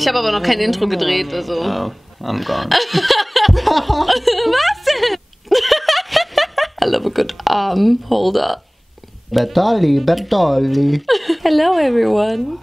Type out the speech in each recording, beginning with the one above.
Ich habe aber noch kein Intro gedreht, also. Oh, I'm gone. Was denn? I love a good arm holder. Bertolli, Bertolli. Hello, everyone.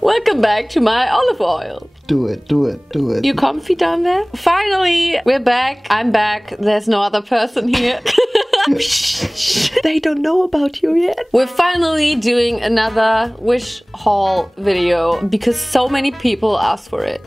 Welcome back to my olive oil. Do it, do it, do it. You comfy down there? Finally, we're back. I'm back. There's no other person here. they don't know about you yet. We're finally doing another wish haul video because so many people asked for it.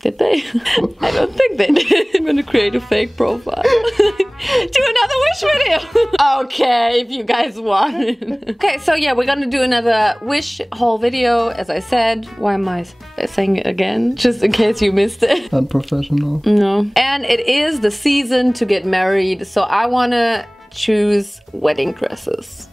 Did they? I don't think they did. I'm gonna create a fake profile. do another wish video. okay, if you guys want. okay, so yeah, we're gonna do another wish haul video, as I said. Why am I saying it again? Just in case you missed it. Unprofessional. No. And it is the season to get married, so I wanna choose wedding dresses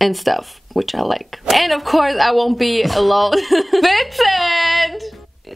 and stuff, which I like. And of course, I won't be alone. Vincent!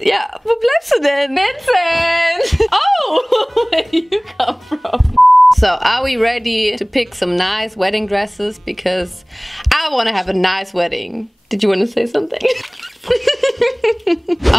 Ja, wo bleibst du denn? Vincent! Oh, where you come from? So, are we ready to pick some nice wedding dresses? Because I want to have a nice wedding. Did you want to say something?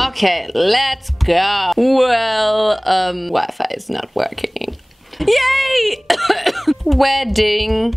okay, let's go. Well, um, Wi-Fi is not working. Yay! wedding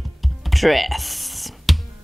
dress.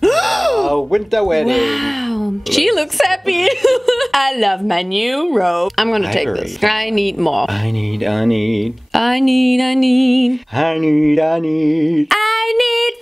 oh, winter wedding. Wow, she looks happy. I love my new robe. I'm gonna take this. I need more. I need, I need, I need, I need. I need, I need. I need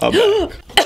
fabulous.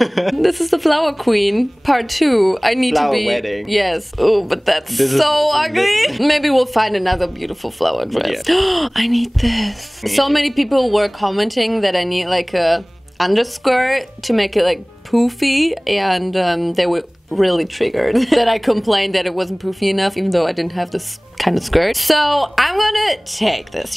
This is the flower queen part two. I need Flower to be wedding. yes. Oh, but that's This is- so ugly. Maybe we'll find another beautiful flower dress. I need this. So many people were commenting that I need like a underskirt to make it like poofy, and um, they were really triggered that I complained that it wasn't poofy enough, even though I didn't have this kind of skirt. So I'm gonna take this.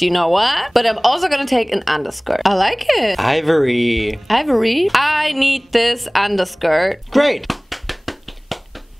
You know what? But I'm also gonna take an underskirt. I like it. Ivory. Ivory. I need this underskirt. Great.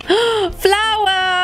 Flower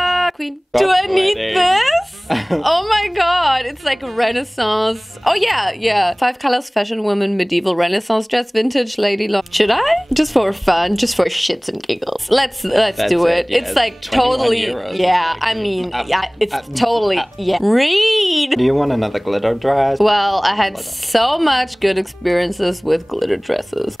queen. Do I need this? oh my god, it's like a renaissance. Oh yeah, yeah. Five colors, fashion woman, medieval renaissance dress, vintage lady long. Should I? Just for fun, just for shits and giggles. Let's let's That's do it, it. yeah, It's like totally euros, yeah. like, I mean, uh, yeah, it's uh, totally uh, yeah. Read. Do you want another glitter dress? Well, I had so much good experiences with glitter dresses.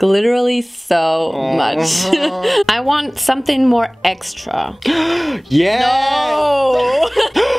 Literally so much. I want something more extra. Yeah. Oh!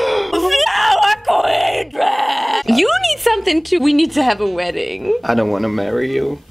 Flower! You need something too. We need to have a wedding. I don't want to marry you.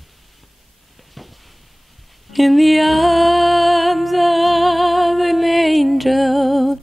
In the arms of an angel.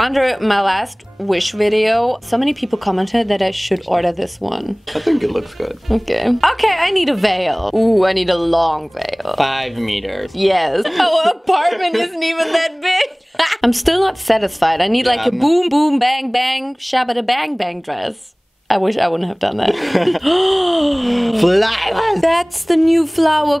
Under my last wish video, so many people commented that I should order this one. I think it looks good. Okay. Okay, I need a veil. Ooh, I need a long veil. Five meters. Yes. Our oh, apartment isn't even that big. I'm still not satisfied. I need like a I'm- boom, boom, bang, bang, shabba da bang, bang dress. I wish I wouldn't have done that. Flowers. That's the new flower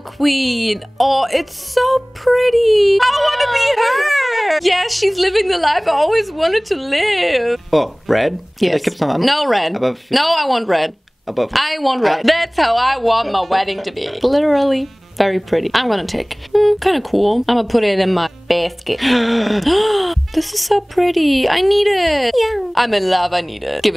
queen. Oh, it's so pretty. I want to be her. Yeah, she's living the life I always wanted to live. Oh, red? Yes. No red. Above- No, I want red. Above. I want red. Uh, That's how I want my wedding to be. Literally very pretty. I'm gonna take. Hmm, kind of cool. I'm gonna put it in my basket. this is so pretty. I need it. Yeah. I'm in love. I need it. Give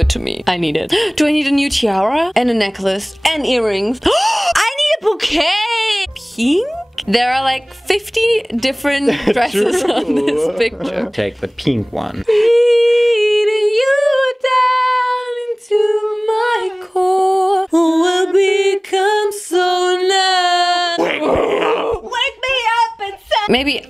it to me. I need it. Do I need a new tiara and a necklace and earrings? I need a bouquet. Pink? There are like 50 different dresses on this picture. Take the pink one. Leading you down into my core will become so numb. Wake me up and set. Maybe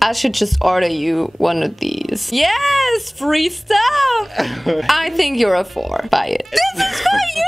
I should just order you one of these. Yes, free stuff. I think you're a four. Buy it. This is for you.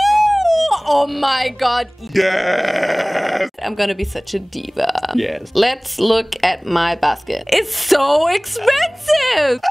Oh my god. Yes. I'm gonna be such a diva. Yes. Let's look at my basket. It's so expensive.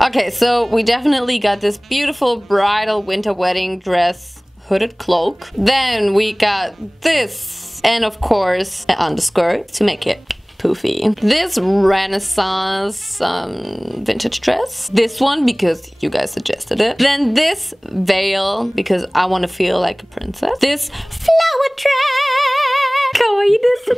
Okay, so we definitely got this beautiful bridal winter wedding dress hooded cloak. Then we got this, and of course, an underskirt to make it poofy. This Renaissance um, vintage dress. This one because you guys suggested it. Then this veil because I want to feel like a princess. This flower dress. Kawaii desu.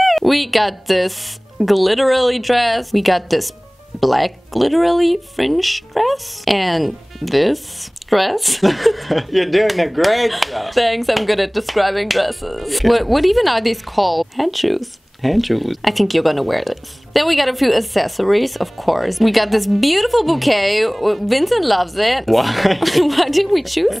We got this glitterly dress. We got this black glitterly fringe dress. And this dress. You're doing a great job. Thanks, I'm good at describing dresses. What, what even are these called? Hand shoes. Hand shoes. I think you're gonna wear this. Then we got a few accessories, of course. We got this beautiful bouquet. Vincent loves it. Why? Why did we choose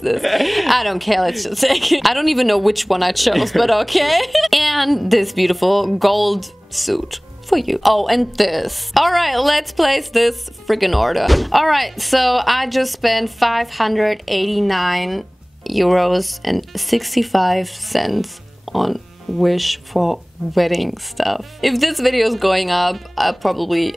this? I don't care, let's just take it. I don't even know which one I chose, but okay. and this beautiful gold suit for you. Oh, and this. All right, let's place this friggin' order. All right, so I just spent 589 euros and 65 cents on Wish for wedding stuff. If this video is going up, I'll probably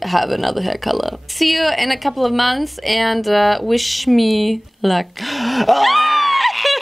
have another hair color. See you in a couple of months and uh, wish me luck.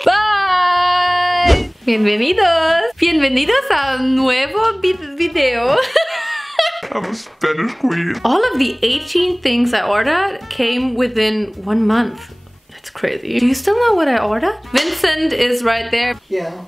Bye! Bienvenidos! Bienvenidos a un nuevo video. I'm a Spanish queen. All of the 18 things I ordered came within one month. That's crazy. Do you still know what I ordered? Vincent is right there. Yeah.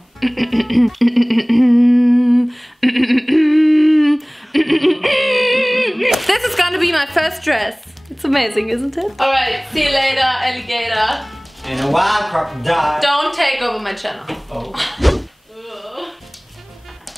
This is gonna be my first dress. It's amazing, isn't it? All right, see you later, alligator. And a wild crocodile. Don't take over my channel. Oh.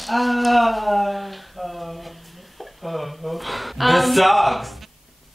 Ah. oh, oh, oh. Um, the socks.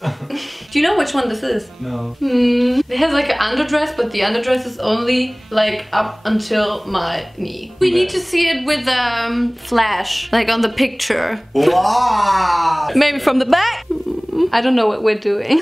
Do you know which one this is? No. Hmm. It has like an underdress, but the underdress is only like up until my knee. We need to see it with um flash, like on the picture. Wow. Maybe from the back. Hmm, I don't know what we're doing.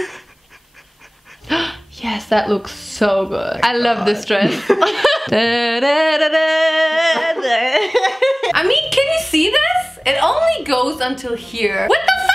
yes, that looks so good. I love this dress. Da, da, da, da, da. I mean, can you see this? It only goes until here. What the fuck is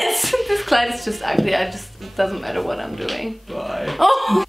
this? this Clyde is just ugly. I just, it doesn't matter what I'm doing. Bye. Oh!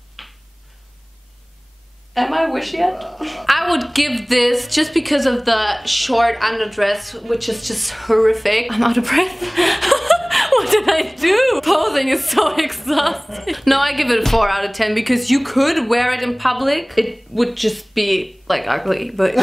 Am I wish yet? I would give this just because of the short underdress, which is just horrific. I'm out of breath. what did I do? Posing is so exhausting. No, I give it a 4 out of 10 because you could wear it in public. It would just be like ugly, but...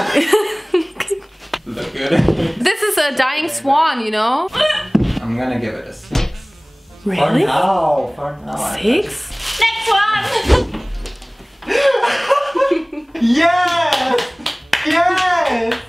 Look good. this is a dying swan, you know? I'm gonna give it a six. For Really? now. For now. Six? Next one! Yes! Yes!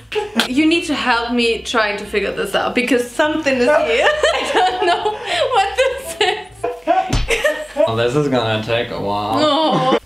You need to help me trying to figure this out because something is here. I don't know what this is. Well, this is gonna take a while. Oh.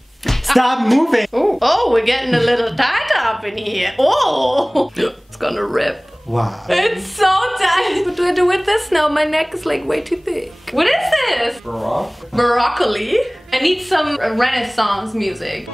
Stop moving! oh, oh, we're getting a little tight up in here. Oh, it's gonna rip. Wow. It's so tight. What do I do with this now? My neck is like way too thick. What is this? Rock. Broccoli. I need some Renaissance music.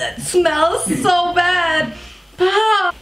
That smells so bad.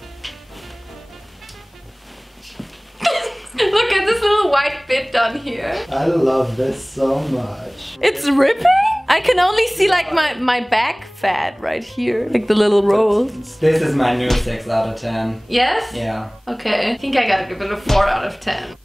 Look at this little white bit down here. I love this so much. It's ripping? I can only see like my, my back fat right here. Like the little rolls. This is my new 6 out of 10. Yes? Yeah. Okay. I think I gotta give it a 4 out of 10.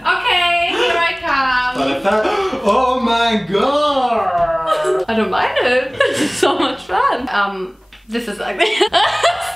Okay, here I come. But I thought, oh my god! I don't mind it. This is so much fun. Um, this is ugly.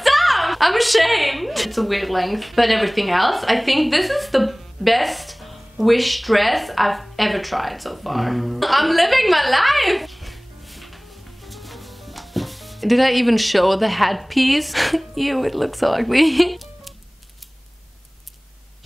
Stop! I'm ashamed. It's a weird length. But everything else, I think this is the best wish dress I've ever tried so far. Mm. I'm living my life! Did I even show the headpiece? Ew, it looks so ugly.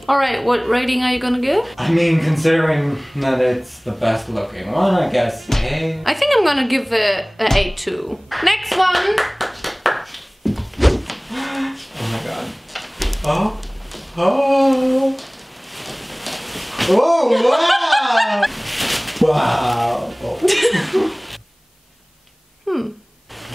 Alright, what rating are you gonna give? I mean, considering that it's the best looking one, I guess A. I think I'm gonna give it an A2. Next one! Oh my god. Oh. Oh. Oh, wow! wow. Hmm.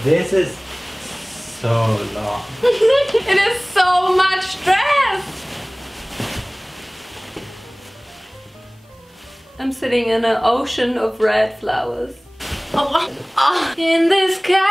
This is so long. it is so much stress! I'm sitting in an ocean of red flowers. Oh, oh. In this California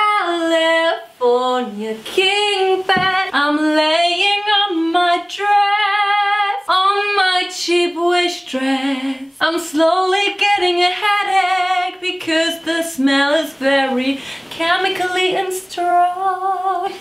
king bed, I'm laying on my dress, on my cheap wish dress. I'm slowly getting a headache because the smell is very chemically and strong.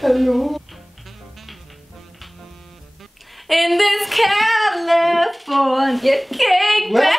Hello. In this California king bed.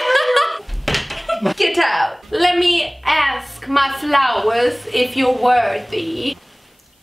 Get out. Let me ask my flowers if you're worthy.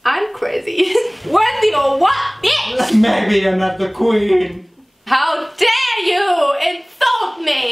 I'm crazy. worthy or what, bitch? Maybe you're not the queen. How dare you insult me?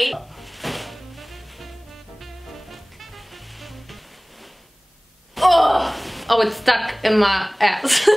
Oh, it's stuck in my ass.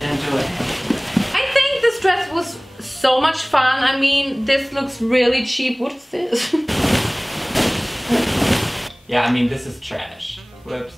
Enjoy. I think this dress was so much fun. I mean, this looks really cheap. What is this? Yeah, I mean, this is trash. Whoops.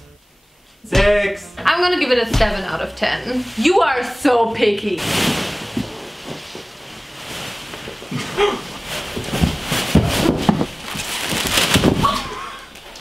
Six. I'm gonna give it a 7 out of 10. You are so picky.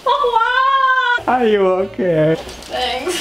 oh, wow. Are you okay? Thanks.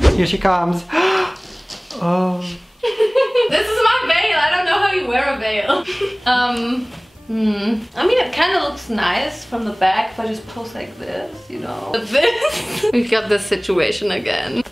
Here she comes. oh. this is my veil. I don't know how you wear a veil. um, hmm. I mean, it kind of looks nice from the back if I just pose like this, you know. But this, we got this situation again.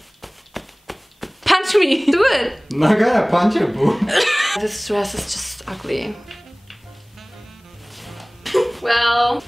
Punch me. Do it. I'm not gonna punch you, boo. This dress is just ugly. well,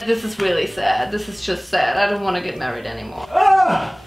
this is really sad. This is just sad. I don't want to get married anymore. Ah!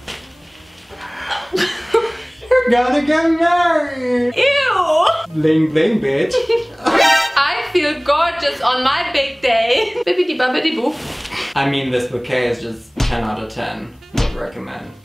You're gonna get married. Ew! Bling bling, bitch. I feel gorgeous on my big day. Bibbidi bobbidi boo. I mean, this bouquet is just 10 out of 10. Would recommend.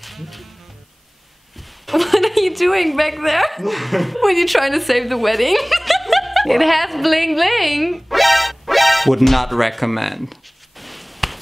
What are you doing back there? Were you trying to save the wedding? it has bling bling. Would not recommend.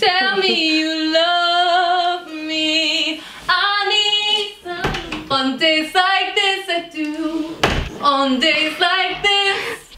Tell me you love me. I need some. On days like this, I do. On days like this.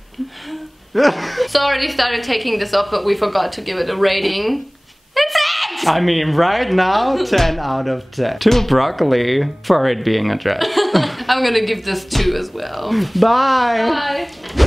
So I already started taking this off, but we forgot to give it a rating. That's it! I mean, right now, 10 out of 10. Two broccoli for it being a dress. I'm gonna give this two as well. Bye. Bye.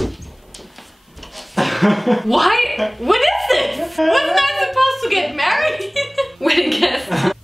Why? What is this? Wasn't I supposed to get married? Wedding guest.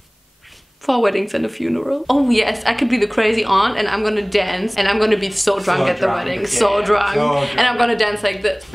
Four weddings and a funeral. Oh yes, I could be the crazy aunt and I'm gonna dance and I'm gonna be so drunk So at the drunk, wedding. yeah, so, drunk. so And I'm gonna dance like this.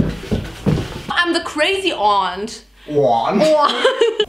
I'm the crazy aunt. Aunt.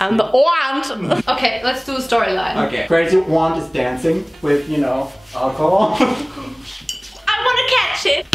I'm the aunt. okay, let's do a storyline. Okay. Crazy aunt is dancing with, you know, alcohol. I wanna catch it.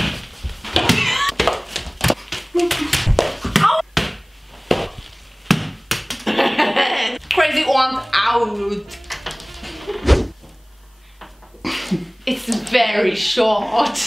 Crazy aunt out. It's very short.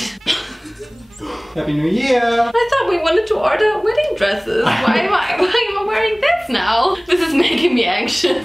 Happy New Year. I thought we wanted to order wedding dresses. Why am I, why am I wearing this now? This is making me anxious.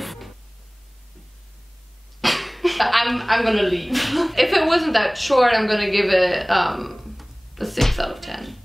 I'm, I'm gonna leave. If it wasn't that short, I'm gonna give it um, a 6 out of 10.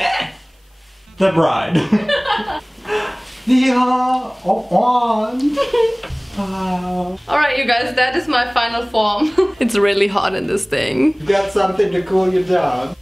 The bride. the uh, oh, wand. Wow. Alright you guys, that is my final form. it's really hot in this thing. You got something to cool you down.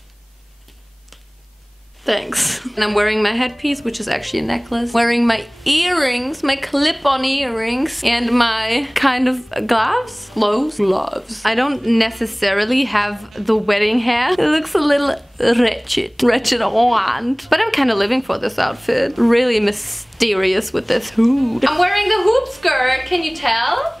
Thanks. And I'm wearing my headpiece, which is actually a necklace. Wearing my earrings, my clip-on earrings, and my kind of gloves? Gloves? Gloves. I don't necessarily have the wedding hair. It looks a little wretched. Wretched wand. But I'm kind of living for this outfit. Really mysterious with this hood. I'm wearing the hoop skirt, can you tell?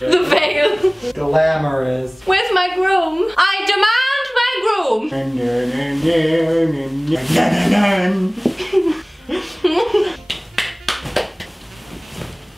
The veil. Glamorous. Where's my groom? I demand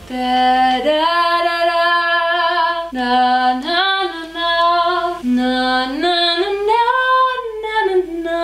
da da da da. Na na na na na na.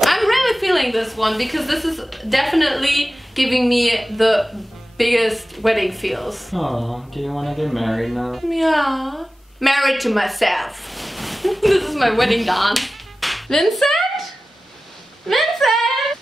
I'm really feeling this one because this is definitely giving me the biggest wedding feels. Oh, do you want to get married now? Yeah. Married to myself. this is my wedding dance. Vincent? Vincent!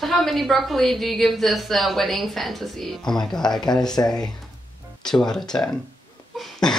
How many broccoli do you give this uh, wedding fantasy? Oh my god, I gotta say, 2 out of 10.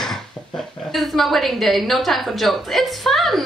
This is my wedding day, no time for jokes. It's fun!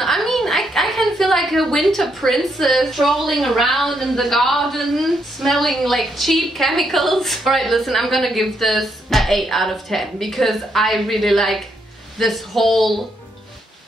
I I, I can feel like a winter princess strolling around in the garden, smelling like cheap chemicals. Alright, listen, I'm gonna give this an 8 out of 10 because I really like this whole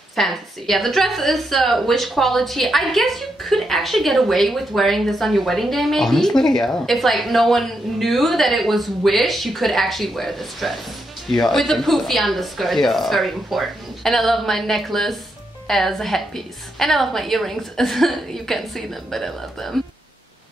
fantasy. Yeah, the dress is uh, wish quality. I guess you could actually get away with wearing this on your wedding day, maybe. Honestly, yeah. If like no one knew that it was wish, you could actually wear this dress. Yeah. I With the think so. poofy underskirt, Yeah. it's very important. And I love my necklace as a headpiece. And I love my earrings. you can't see them, but I love them.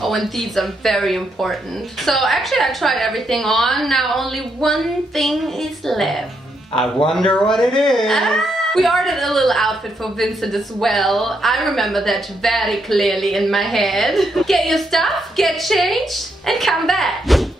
oh, and these are very important. So actually I tried everything on. Now only one thing is left. I wonder what it is. Ah! We ordered a little outfit for Vincent as well. I remember that very clearly in my head. Get your stuff, get changed, and come back.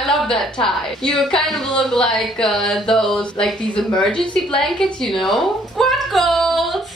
I love that tie. You kind of look like uh, those, like these emergency blankets, you know? What goals?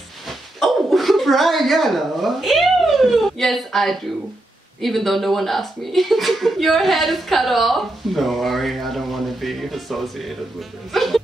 Oh! Bright yellow. Ew! Yes, I do. Even though no one asked me. Your head is cut off. No worry, I don't want to be associated with this.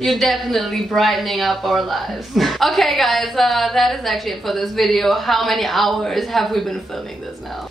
You're definitely brightening up our lives. okay guys, uh, that is actually it for this video. How many hours have we been filming this now?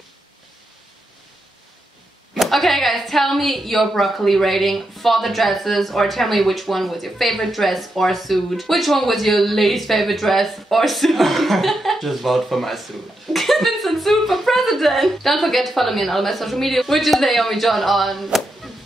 Okay guys, tell me your broccoli rating for the dresses or tell me which one was your favorite dress or suit. Which one was your least favorite dress or suit. Just vote for my suit. Vincent suit for president. Don't forget to follow me on all my social media, which is Naomi Jon on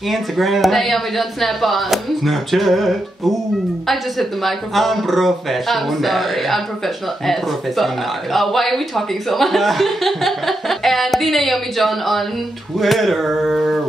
Instagram. Naomi Jon Snap on. Snapchat. Ooh. I just hit the microphone. Unprofessional. I'm sorry, unprofessional as Unprofessional. fuck. Oh, why are we talking so much? and the Naomi Jon on. Twitter.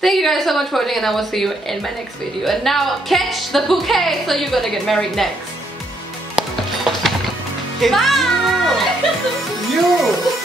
Thank you guys so much for watching and I will see you in my next video. And now catch the bouquet so you're gonna get married next. It's Bye! you. you.